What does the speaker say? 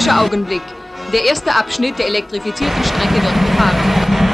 Historischer Augenblick. Der erste Abschnitt der elektrifizierten Strecke wird gefahren.